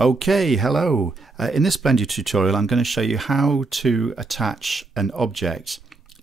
Okay, hello. Uh, in this Blender tutorial I'm going to show you how to attach an object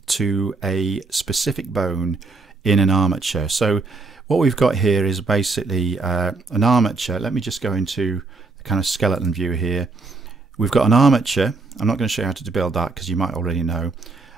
to a specific bone in an armature. So what we've got here is basically uh, an armature. Let me just go into the kind of skeleton view here. We've got an armature. I'm not going to show you how to build that because you might already know.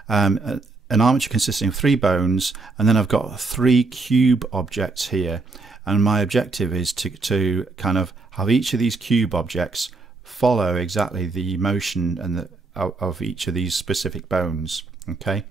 Um, an armature consisting of three bones and then I've got three cube objects here and my objective is to, to kind of have each of these cube objects follow exactly the motion and the, of, each of these specific bones okay?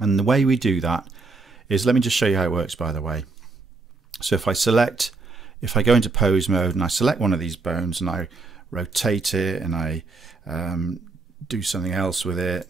And the way we do that is let me just show you how it works by the way. So if I select if I go into pose mode and I select one of these bones and I rotate it and I um, do something else with it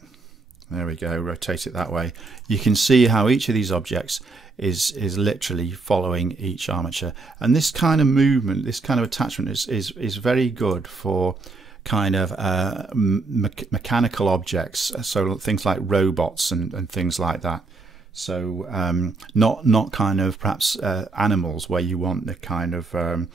there we go rotate it that way. You can see how each of these objects is is literally following each armature. And this kind of movement this kind of attachment is is, is very good for kind of uh, me mechanical objects so things like robots and, and things like that. So um, not not kind of perhaps uh, animals where you want the kind of um,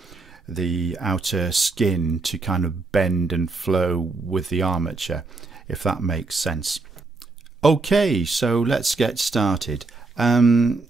the outer skin to kind of bend and flow with the armature if that makes sense Okay, so let's get started. Um,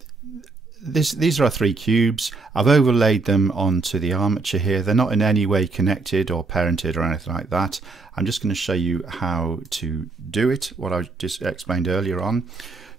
this, these are our three cubes. I've overlaid them onto the armature here. They're not in any way connected or parented or anything like that. I'm just going to show you how to do it, what I just explained earlier on.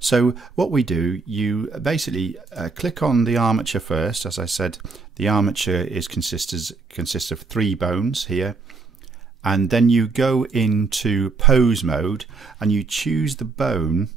So what we do, you basically uh, click on the armature first. As I said, the armature is consists, consists of three bones here and then you go into pose mode and you choose the bone.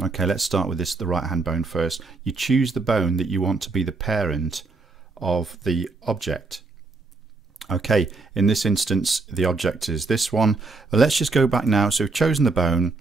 Okay let's start with this the right hand bone first. You choose the bone that you want to be the parent of the object. Okay in this instance the object is this one. But let's just go back now. So we've chosen the bone.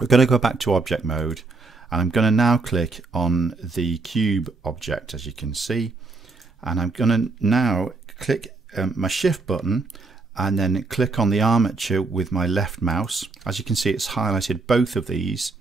We're going to go back to object mode and I'm going to now click on the cube object as you can see. And I'm going to now click um, my shift button and then click on the armature with my left mouse. As you can see it's highlighted both of these.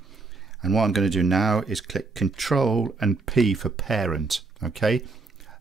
And what I'm going to do now is click Control and P for parent okay?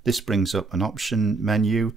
This brings up an option menu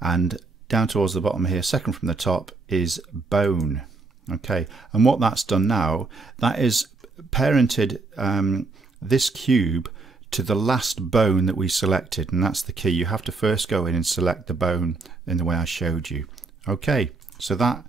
and down towards the bottom here second from the top is bone okay? And what that's done now that is parented um, this cube to the last bone that we selected and that's the key. You have to first go in and select the bone in the way I showed you Okay, so that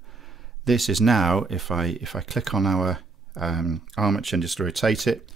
this is now, if I if I click on our um, armature and just rotate it,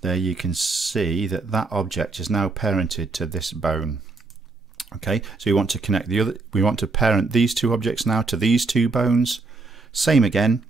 there you can see that that object is now parented to this bone. Okay, so we want to connect the other, we want to parent these two objects now to these two bones. Same again,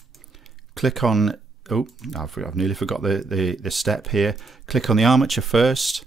click on, oh, I've, I've nearly forgot the, the, the step here. Click on the armature first,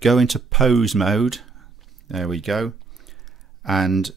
go into pose mode, there we go, and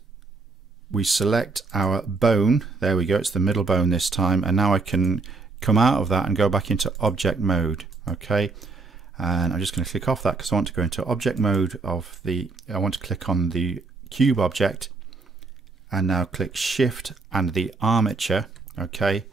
we select our bone. There we go it's the middle bone this time and now I can come out of that and go back into object mode okay? And I'm just going to click off that because I want to go into object mode of the I want to click on the cube object and now click shift and the armature okay?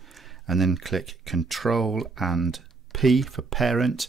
And then click control and P for parent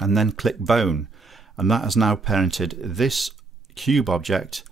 and then click bone. And that has now parented this cube object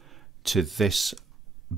to this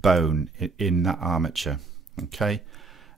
bone in that armature okay?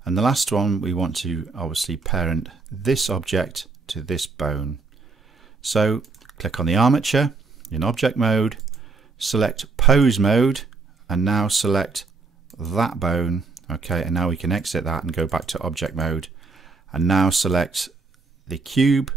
And the last one we want to obviously parent this object to this bone. So click on the armature in object mode select pose mode and now select that bone okay? And now we can exit that and go back to object mode. And now select the cube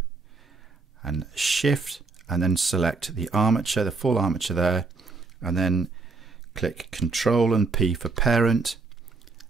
and shift and then select the armature the full armature there. And then click Control and P for parent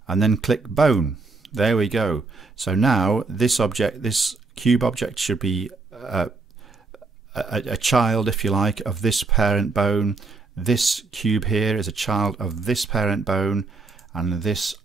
and then click bone. There we go. So now this object this cube object should be uh, a, a, child if you like of this parent bone. This cube here is a child of this parent bone and this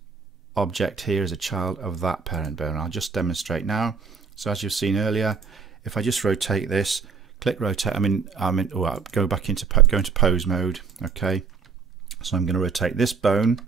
object here is a child of that parent bone. I'll just demonstrate now. So as you've seen earlier if I just rotate this click rotate I mean I mean oh, go back into go into pose mode okay so I'm going to rotate this bone.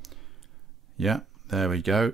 Yeah, there we go.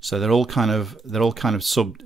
So they're all kind of they're all kind of sub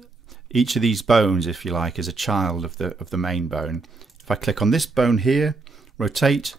each of these bones, if you like, is a child of the of the main bone. If I click on this bone here, rotate,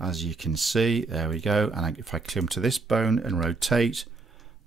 as you can see there we go and if I come to this bone and rotate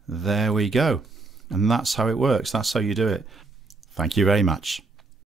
there we go and that's how it works that's how you do it thank you very much